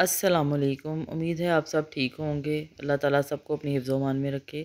असलकुम उम्मीद है आप सब ठीक होंगे। अल्लाह ताला सबको अपनी हिफ्ज़ोमान में रखे।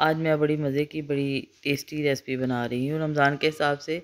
आज मैं बड़ी मज़े की, बड़ी टेस्टी रेसिपी बना रही हूँ। रमज़ान के हिसाब से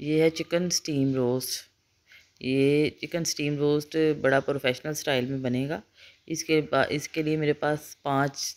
ये है चिकन स्टीम रोस्ट। ये चिकन स्टीम रोस्ट बड़ा प्रोफेशनल स्टाइल में बनेगा। इसके इसके लिए मेरे पास पाँच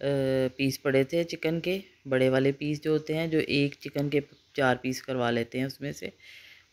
पीस पड़े थे चिकन के। बड़े वाले पीस जो होते हैं, जो एक चिकन के चार पीस करवा लेते हैं उसमें से।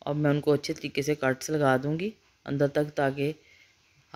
और मैं उनको अच्छे तरीके से कट्स लगा दूँगी अंदर तक ताकि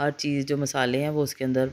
हर चीज़ जो मसाले हैं वो उसके अंदर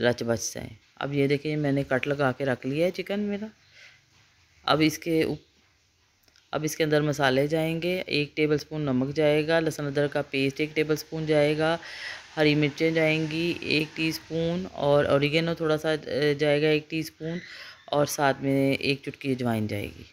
रच बच जाएँ। अब ये देखिए मैंने कट लगा के रख लिया है चिकन मेरा। अब इसके उप, अब इसके अंदर मसाले जाएँगे। एक टेबल स्पून नमक जाएगा लहसुन अदरक का पेस्ट एक टेबल स्पून जाएगा हरी मिर्चें जाएँगी एक टीस्पून और औरिगेनो थोड़ा सा जाएगा एक टीस्पून और साथ में एक चुटकी अजवाइन जाएगी।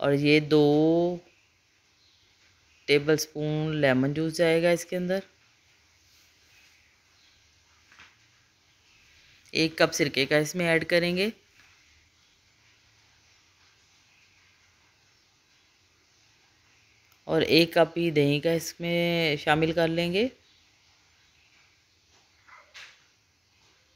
और ये दो टेबल स्पून लेमन जूस जाएगा इसके अंदर। एक कप सिरके का इसमें ऐड करेंगे। और एक कप ही दही का इसमें शामिल कर लेंगे।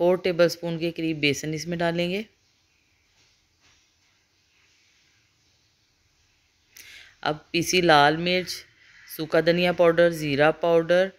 फोर टेबल स्पून के करीब बेसन इसमें डालेंगे। अब पीसी लाल मिर्च सूखा धनिया पाउडर, ज़ीरा पाउडर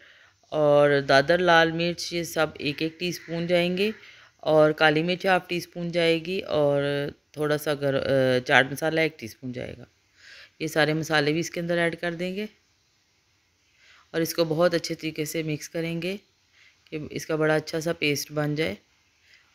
और दादर, लाल मिर्च, ये सब एक एक टीस्पून जाएँगे और काली मिर्च हाफ़ टी स्पून जाएगी और थोड़ा सा गर चाट मसाला एक टीस्पून जाएगा। ये सारे मसाले भी इसके अंदर ऐड कर देंगे और इसको बहुत अच्छे तरीके से मिक्स करेंगे कि इसका बड़ा अच्छा सा पेस्ट बन जाए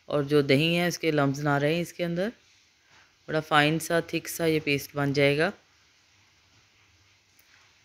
और जो दही है, इसके लम्ब ना रहे इसके अंदर। बड़ा फाइन सा, थिक सा ये पेस्ट बन जाएगा।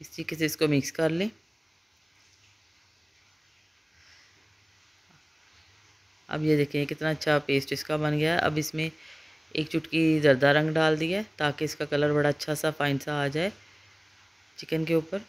इस तरीके से इसको मिक्स कर लें। अब ये देखें कितना अच्छा पेस्ट इसका बन गया है। अब इसमें एक चुटकी ज़रदा रंग डाल दिया है ताकि इसका कलर बड़ा अच्छा सा फाइन सा आ जाए चिकन के ऊपर।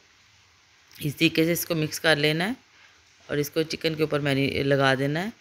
इस तरीके से इसको मिक्स कर लेना है और इसको चिकन के ऊपर मैरी, लगा देना है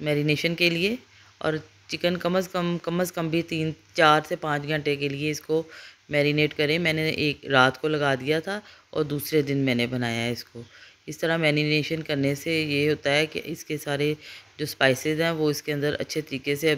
मैरिनेशन के लिए। और चिकन कम अज़ कम कम अज़ कम भी तीन, चार से पाँच घंटे के लिए इसको मैरिनेट करें। मैंने एक रात को लगा दिया था और दूसरे दिन मैंने बनाया है इसको। इस तरह मैरिनेशन करने से ये होता है कि इसके सारे जो स्पाइसेस हैं, वो इसके अंदर अच्छे तरीके से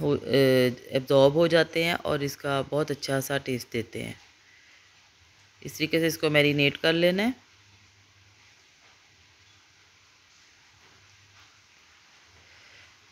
हो एब्जॉर्ब हो जाते हैं और इसका बहुत अच्छा सा टेस्ट देते हैं। इस तरीके से इसको मैरिनेट कर लेना है।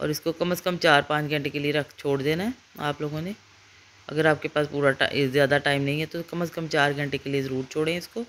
और इसको कम से कम चार पाँच घंटे के लिए रख, छोड़ देना है आप लोगों ने। अगर आपके पास पूरा ज़्यादा टाइम नहीं है तो कम से कम चार घंटे के लिए ज़रूर छोड़ें इसको।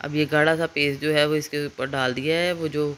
अब ये गाढ़ा सा पेस्ट जो है, वो इसके ऊपर डाल दिया है, वो जो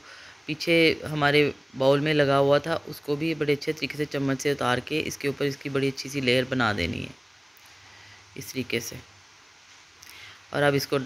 पीछे हमारे बाउल में लगा हुआ था, उसको भी बड़े अच्छे तरीके से चम्मच से उतार के इसके ऊपर इसकी बड़ी अच्छी सी लेयर बना देनी है, इस तरीके से। और अब इसको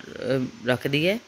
रख दिए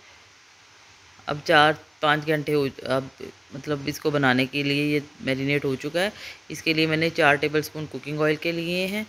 अब चार पाँच घंटे हो, अब मतलब इसको बनाने के लिए ये मैरिनेट हो चुका है। इसके लिए मैंने चार टेबल स्पून कुकिंग ऑयल के लिए हैं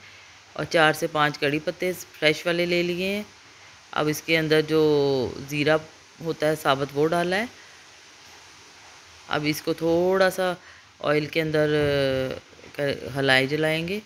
और चार से पाँच कड़ी पत्ते फ्रेश वाले ले लिए हैं। अब इसके अंदर जो ज़ीरा होता है, साबुत वो डाला है। अब इसको थोड़ा सा ऑयल के अंदर हलाए जलाएँगे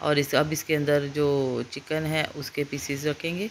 और इस, अब इसके अंदर जो चिकन है, उसके पीसीस रखेंगे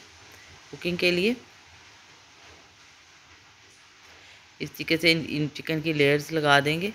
कुकिंग के लिए। इस तरीके से इन, इन चिकन की लेयर्स लगा देंगे।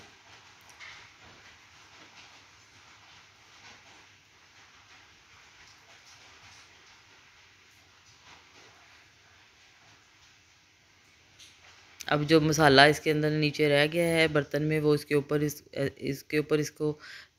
अब जो मसाला इसके अंदर नीचे रह गया है बर्तन में वो इसके ऊपर इस इसके ऊपर इसको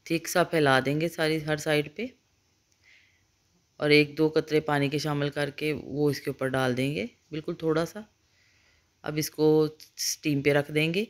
थिक सा फैला देंगे सारी हर साइड पे। और एक दो कतरे पानी के शामिल करके वो इसके ऊपर डाल देंगे बिल्कुल थोड़ा सा। अब इसको स्टीम पे रख देंगे।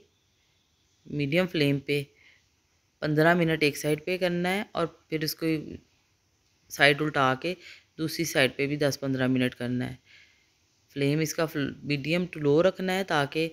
मीडियम फ्लेम पे। पंद्रह मिनट एक साइड पे करना है और फिर उसको साइड उल्टा के दूसरी साइड पे भी दस पंद्रह मिनट करना है। फ्लेम इसका मीडियम टू लो रखना है ताकि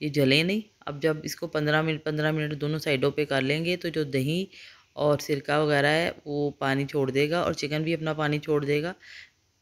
ये जले नहीं। अब जब इसको पंद्रह मिनट पंद्रह मिनट दोनों साइडों पे कर लेंगे तो जो दही और सिरका वगैरह है वो पानी छोड़ देगा और चिकन भी अपना पानी छोड़ देगा।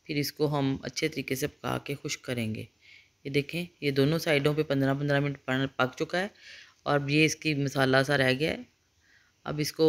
फिर इसको हम अच्छे तरीके से पका के खुश करेंगे। ये देखें, ये दोनों साइडों पे पंद्रह पंद्रह मिनट पक चुका है और ये इसकी मसाला सा रह गया है। अब इसको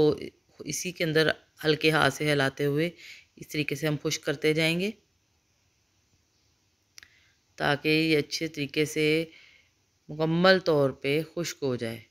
इसी के अंदर हल्के हाथ से हिलाते हुए इस तरीके से हम खुश करते जाएँगे ताकि ये अच्छे तरीके से मुकम्मल तौर पे खुश्क हो जाए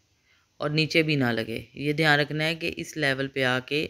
और नीचे भी ना लगे। ये ध्यान रखना है कि इस लेवल पे आके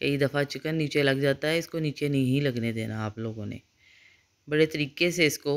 कई दफ़ा चिकन नीचे लग जाता है, इसको नीचे नहीं लगने देना आप लोगों ने। बड़े तरीके से इसको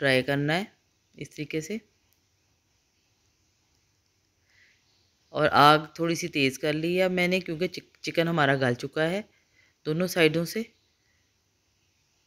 ट्राई करना है इस तरीके से। और आग थोड़ी सी तेज़ कर ली है मैंने क्योंकि चिकन हमारा गल चुका है दोनों साइडों से।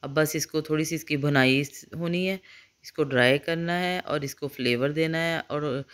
अब बस इसको थोड़ी सी इसकी भुनाई होनी है। इसको ड्राई करना है और इसको फ्लेवर देना है और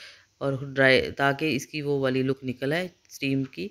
और ड्राई, ताकि इसकी वो वाली लुक निकल आए स्टीम की।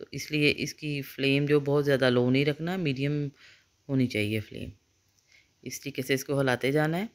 तो इसलिए इसकी फ्लेम जो बहुत ज़्यादा लो नहीं रखना, मीडियम होनी चाहिए फ्लेम। इस तरीके से इसको हिलाते जाना है।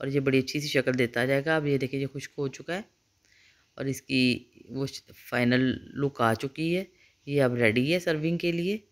और ये बड़ी अच्छी सी शक्ल देता जाएगा। अब ये देखिए, ये खुश्क हो चुका है और इसकी वो फाइनल लुक आ चुकी है। ये अब रेडी है सर्विंग के लिए।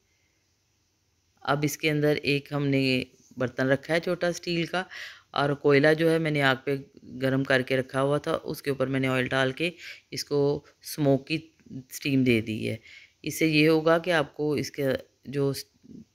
अब इसके अंदर एक हमने बर्तन रखा है छोटा स्टील का और कोयला जो है मैंने आग पे गरम करके रखा हुआ था। उसके ऊपर मैंने ऑयल डाल के इसको स्मोक की स्टीम दे दी है। इससे ये होगा कि आपको इसके जो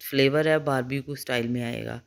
फ्लेवर है बारबेक्यू स्टाइल में आएगा।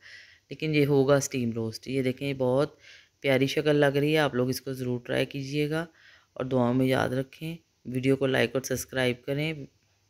लेकिन ये होगा स्टीम रोस्ट ये देखें, ये बहुत प्यारी शक्ल लग रही है। आप लोग इसको ज़रूर ट्राई कीजिएगा और दुआओं में याद रखें। वीडियो को लाइक और सब्सक्राइब करें।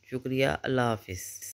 शुक्रिया। अल्लाह हाफिज़।